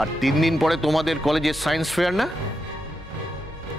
আর তিন দিন পরে তোমাদের কলেজের সায়েন্স ফেয়ার না?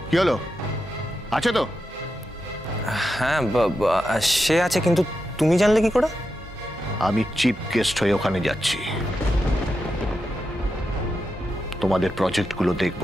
কি হলো? আছে তো? হ্যাঁ সে আছে কিন্তু তুমি জানলে কি করে? আমি চিফ গেস্ট হয়ে ওখানে যাচ্ছি। তোমাদের প্রজেক্টগুলো দেখব।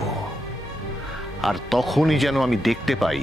আর তখনই যেন আমি দেখতে পাই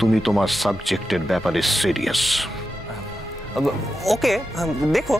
তুমি তোমার সাবজেক্টের ব্যাপারে সিরিয়াস ওকে দেখো।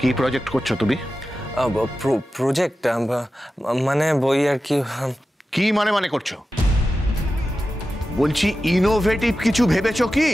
কি প্রজেক্ট করছ তুমি? প্রজেক্ট মানে বই আর কি কি মানে মানে করছ? বলছি ইনোভেটিভ কিছু ভেবেছো কি?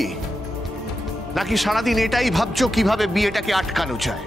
নাকি সারাদিন এটাই ভাবছ কীভাবে বিয়েটাকে আটকানো যায়?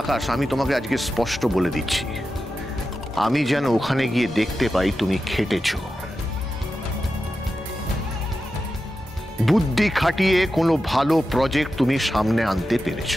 আকাশ, আমি তোমাকে আজকে স্পষ্ট বলে দিচ্ছি। আমি যেন ওখানে গিয়ে দেখতে পাই তুমি খেটেছো। বুদ্ধি খাটিয়ে কোনো ভালো প্রজেক্ট তুমি সামনে আনতে পেরেছ।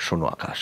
শোনো আকাশ।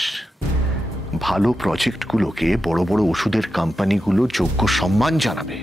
ভালো প্রজেক্টগুলোকে বড় বড় ওষুধের কোম্পানিগুলো যোগ্য সম্মান জানাবে।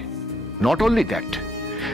নট অনলি দ্যাট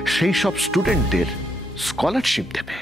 সেই সব স্টুডেন্টদের স্কলারশিপ দেবে।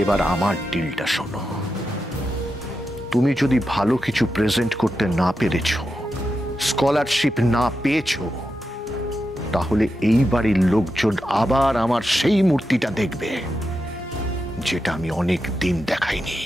এবার আমার ডিলটা শোনো। তুমি যদি ভালো কিছু প্রেজেন্ট করতে না পেরেছ স্কলারশিপ না পেয়েছ, তাহলে এই বাড়ির লোকজন আবার আমার সেই মূর্তিটা দেখবে। যেটা আমি অনেক দিন দেখাইনি।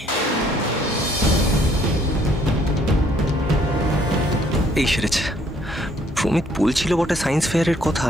এই সেরেছে। প্রমিত বলছিল বটে সায়েন্স ফেয়ারের কথা।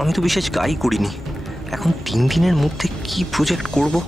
আমি তো বিশেষ গাই করিনি। এখন তিন দিনের মধ্যে কি প্রজেক্ট করব?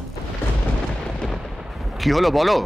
কি হলো বলো?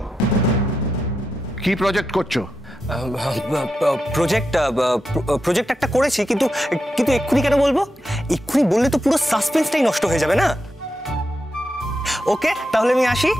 কি প্রজেক্ট করছ? প্রজেক্ট প্রজেক্ট একটা করেছি কিন্তু কিন্তু এক্ষুনি কেন বলব? এক্ষুনি বললে তো পুরো সাসপেন্সটাই নষ্ট হয়ে যাবে না? ওকে তাহলে আমি আসি।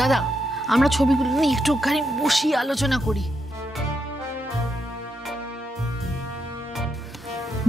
দাদা আমরা ছবিগুলো নিয়ে একটুখানি বসিয়ে আলোচনা করি।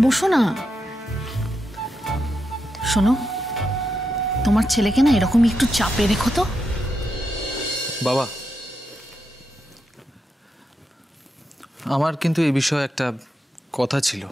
বসো না। শোনো তোমার ছেলেকে না এরকম একটু চাপে রেখো তো। বাবা আমার কিন্তু এই বিষয়ে একটা কথা ছিল।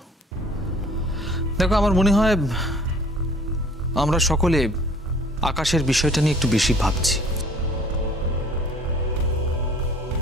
দেখো, আমার মনে হয় আমরা সকলে আকাশের বিষয়টা নিয়ে একটু বেশি ভাবছি।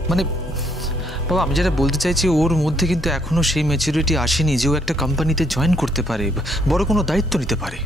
মানে বাবা, আমি যেটা বলতে চাইছি, ওর মধ্যে কিন্তু এখনও সেই ম্যাচুরিটি আসেনি যে ও একটা কোম্পানিতে জয়েন করতে পারে, বড় কোনো দায়িত্ব নিতে পারে।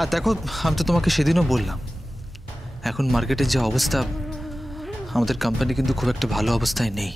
আর দেখো, আমি তো তোমাকে সেদিনও বললাম, এখন মার্কেটের যে অবস্থা, আমাদের কোম্পানি কিন্তু খুব একটা ভালো অবস্থায় নেই।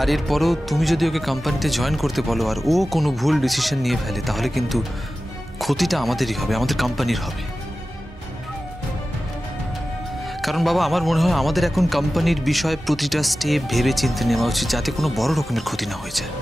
আর এরপরও তুমি যদি ওকে কোম্পানিতে জয়েন করতে বলো আর ও কোনো ভুল ডিসিশন নিয়ে ফেলে, তাহলে কিন্তু ক্ষতিটা আমাদেরই হবে, আমাদের কোম্পানির হবে। কারণ বাবা, আমার মনে হয় আমাদের এখন কোম্পানির বিষয়ে প্রতিটা স্টেপ ভেবে চিন্তে নেওয়া উচিত যাতে কোনো বড় রকমের ক্ষতি না হয়ে যায়।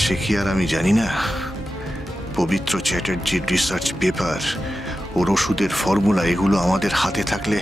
সে কি আর আমি জানি না? পবিত্র চ্যাটার্জির রিসার্চ পেপার ওর ওষুধের ফর্মুলা এগুলো আমাদের হাতে থাকলে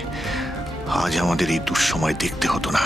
আজ আমাদের এই দুঃসময় দেখতে হতো না।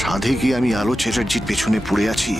সাধে গিয়ে আমি আলো চ্যাটার্জির পেছনে পড়ে আছি।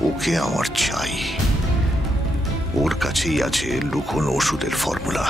ওকে আমার চাই। ওর কাছেই আছে লুকোনো ওষুধের ফর্মুলা।